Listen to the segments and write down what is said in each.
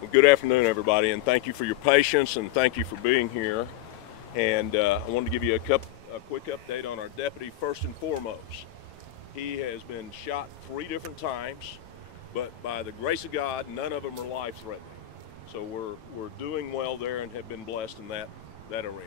Well, good afternoon, everybody, and thank you for your patience and thank you for being here. And uh, I wanted to give you a, cup, a quick update on our deputy first and foremost. He has been shot three different times, but by the grace of God, none of them are life-threatening. So we're, we're doing well there and have been blessed in that, that arena.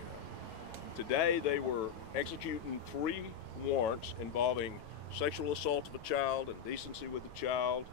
Today they were executing three warrants involving sexual assault of a child, indecency with a child,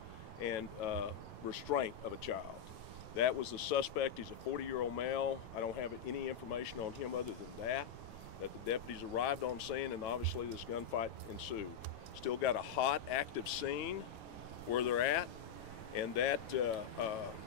and uh, restraint of a child. That was the suspect. He's a 40-year-old male. I don't have any information on him other than that, that the deputies arrived on scene and obviously this gunfight ensued. Still got a hot, active scene where they're at, and that uh, uh,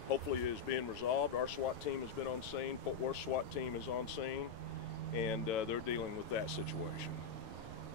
hopefully is being resolved. Our SWAT team has been on scene. Fort Worth SWAT team is on scene, and uh, they're dealing with that situation.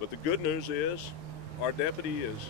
But the good news is our deputy is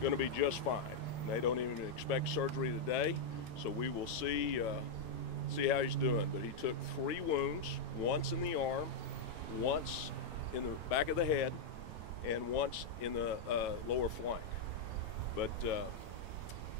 going to be just fine. They don't even expect surgery today. So we will see uh, see how he's doing. But he took three wounds: once in the arm, once in the back of the head, and once in the uh, lower flank. But uh,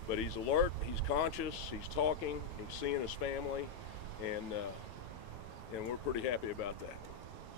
but he's alert. He's conscious. He's talking. He's seeing his family, and uh, and we're pretty happy about that.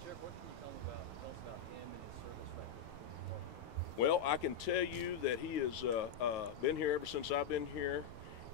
Sheriff, what can you tell, about, tell us about him and his service record? Well, I can tell you that he has uh, uh, been here ever since I've been here.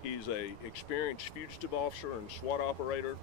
He's a experienced fugitive officer and SWAT operator,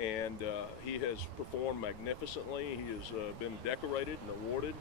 and uh, he has performed magnificently. He has uh, been decorated and awarded,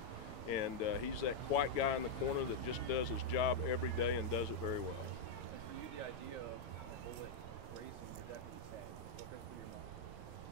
and uh, he's that quiet guy in the corner that just does his job every day and does it very well. And for you, the idea of a bullet grazing your deputy's head, what goes through your mind?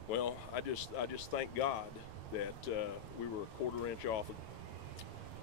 Well, I just I just thank God that uh, we were a quarter inch off, of,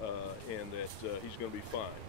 uh, and that uh, he's going to be fine.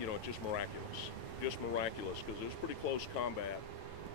You know, it's just miraculous, just miraculous because it was pretty close combat,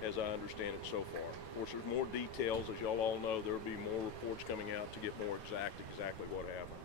as I understand it so far. Of course, there's more details, as y'all all know. There will be more reports coming out to get more exact exactly what happened.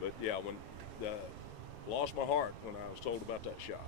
But yeah, when uh, lost my heart when I was told about that shot.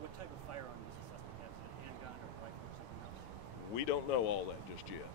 What type of firearm does the suspect have? Is it a handgun or a rifle or something else? We don't know all that just yet.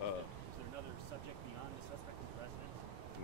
Uh, Is there another subject beyond the suspect in the residence?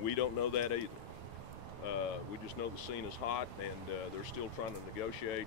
We don't know that either. Uh, we just know the scene is hot and uh, they're still trying to negotiate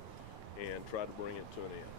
and try to bring it to an end.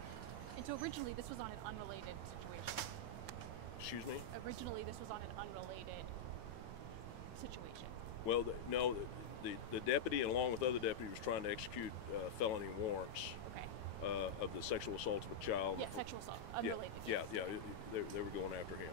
And so originally this was on an unrelated situation. Excuse me? Originally this was on an unrelated situation. Well, the, no, the, the deputy along with other deputies was trying to execute uh, felony warrants Okay. uh, of the sexual assault of a child. Yeah, sexual assault. Yeah, Unrelated. Yeah, yes. yeah, they, they were going after him.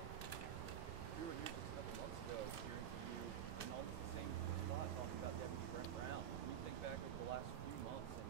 We were here just a couple months ago hearing from you in almost the same spot talking about Deputy Brent Brown. When you think back over the last few months and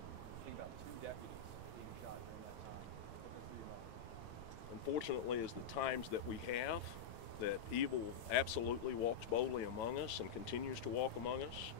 think about two deputies being shot during that time, what goes through your mind? Unfortunately, is the times that we have that evil absolutely walks boldly among us and continues to walk among us.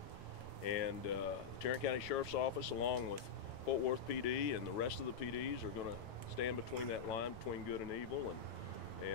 And uh, Tarrant County Sheriff's Office, along with Fort Worth PD and the rest of the PDs, are going to stand between that line between good and evil. And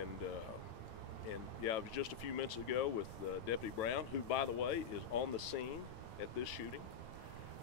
and uh, and yeah, it was just a few minutes ago with uh, Deputy Brown, who, by the way, is on the scene at this shooting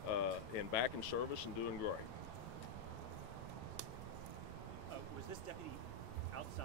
uh, and back in service and doing great. Uh, was this deputy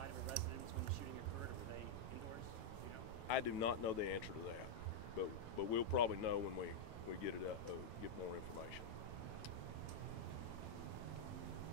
of a residence when the shooting occurred, or were they indoors? You know. I do not know the answer to that, but but we'll probably know when we we get it up, uh, get more information.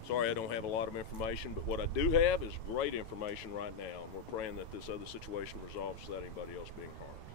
Sorry, I don't have a lot of information, but what I do have is great information right now, we're praying that this other situation resolves without anybody else being harmed.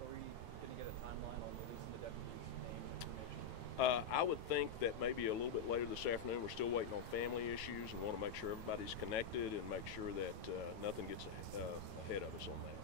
Are we going to get a timeline on releasing the deputy's name and information? Uh, I would think that maybe a little bit later this afternoon. We're still waiting on family issues and want to make sure everybody's connected and make sure that uh, nothing gets uh, ahead of us on that.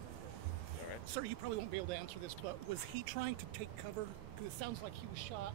All right. Sir, you probably won't be able to answer this, but was he trying to take cover? Because it sounds like he was shot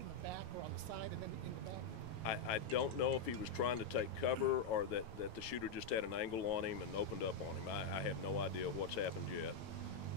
in the back or on the side and then in the back. I, I don't know if he was trying to take cover or that, that the shooter just had an angle on him and opened up on him. I, I have no idea what's happened yet.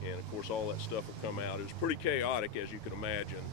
And of course, all that stuff will come out. It was pretty chaotic, as you can imagine.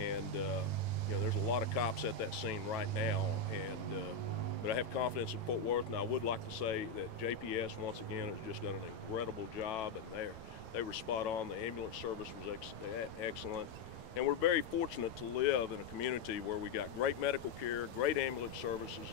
And, uh, you know, there's a lot of cops at that scene right now. And, uh, but I have confidence in Fort Worth, and I would like to say that JPS, once again, has just done an incredible job. And they they were spot on. The ambulance service was ex- excellent. And we're very fortunate to live in a community where we got great medical care, great ambulance services,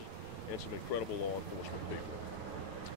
and some incredible law enforcement people.